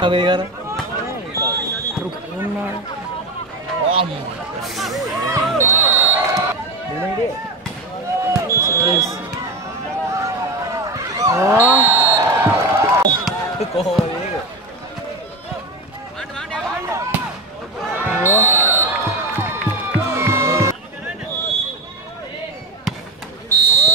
कभी यार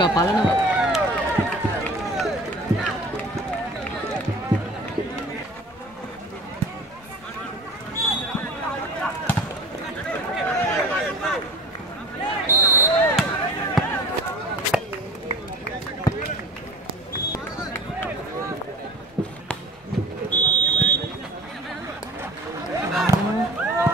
का पालन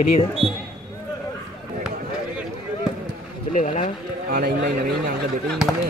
வெளியே சொல்லு வேலை ஆனால் இல்லை இல்லை வெயில் அங்கே திடீர்னு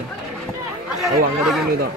ஓ அங்கே திடீர்னு தான்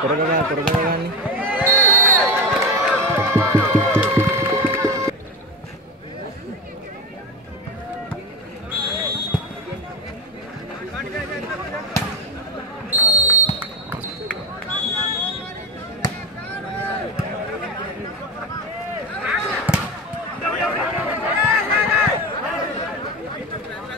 புறக்கதா புறக்கதா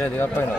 たいでやっぱりの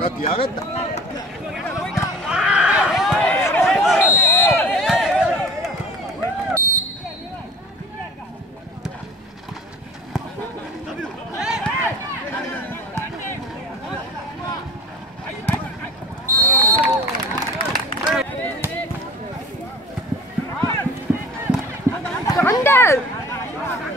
Kati agata.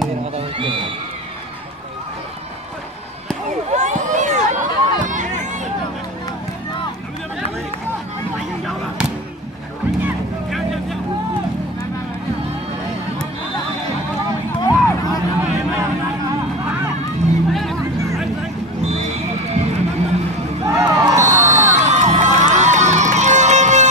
上げてる。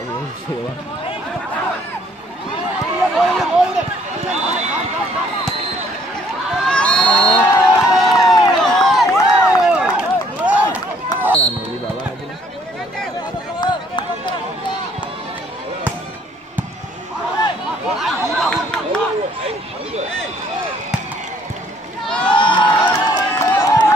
我也是了。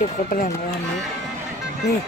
के कपड़ा में नहीं।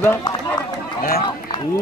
bang? Eh. Ini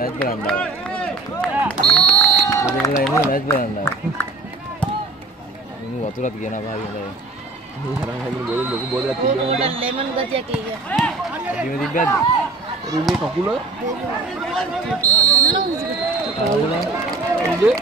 bat berandau. Rumah kakulah. Lima tiga. Rugi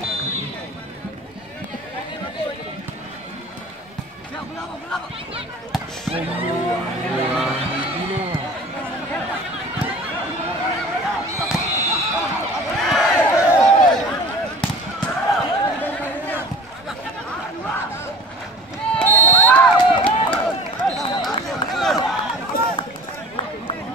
kakula. Kakula. Rugi.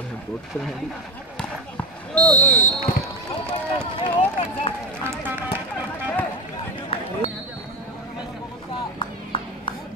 quân hàm của Sơn Hải.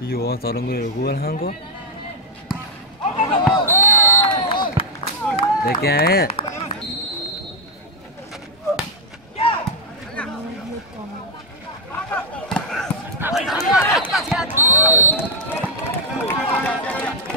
이거 다른 걸 구원한 거? 내게 해.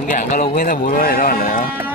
이게 안 가려고 해서 뭐라 해라 하나요?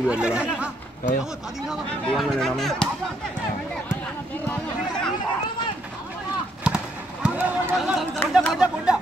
dua dalam kayak dua mana nama Bunda, bunda, bunda.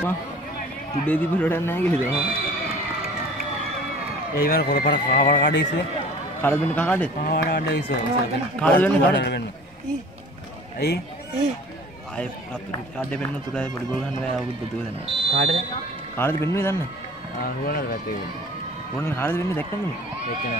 තුඩේ තිබ ලොඩක් නෑ කියලද ඒවල් කොරපට කාවර කඩේස කලබෙන කකාට කාඩ කලබෙන කඩ වෙන්න ඇයි අය පත් කාඩ වෙන්න තුරයි පොඩිගොල් ගන්න අවුත් දුවදන කාඩ කාඩ පෙන්වේ දන්න රුවන රැතේ ඕන කාඩ වෙන්න දැක්කන්න දැක්කන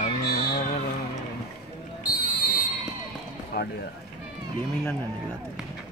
කාඩ ගේමිල්ලන්න ගත්ත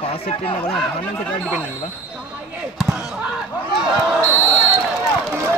पास से डिपेंड डिपेंड Vamos!